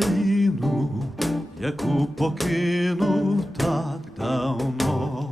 йду яку покинув так давно.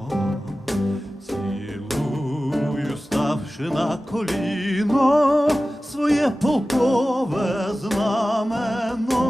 Цілую, ставши на коліно, своє полкове знамено.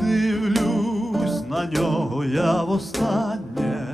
Дивлюсь на нього я востаннє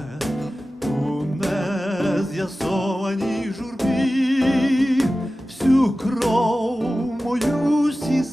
у нез'ясованій журбі, всю кров мою всі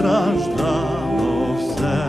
страждало все.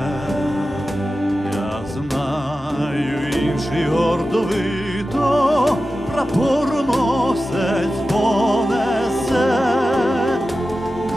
Я знаю, інший гордовито прапороносець понесе.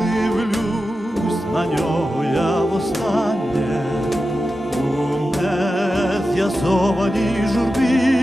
Дивлюсь на нього я востаннє у нез'ясованій журбі,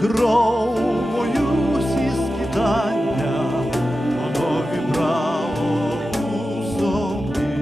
кров мою всі скитання, воно вібрало у собі.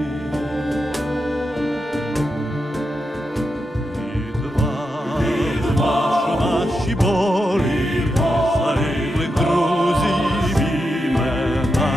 Відва, що наші болі, загиблих друзів імена.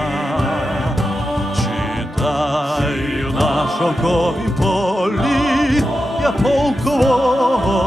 Читаю на шовковім полі, я полкового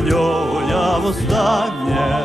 на нього я востаннє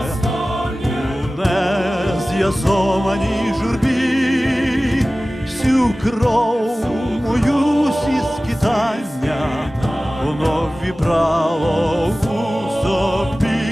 у нез'ясованій журбі, всю кров мою всі скитання, воно вібрало у собі,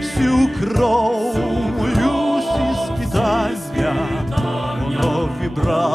всю кров мою всі скитання, воно вібрало.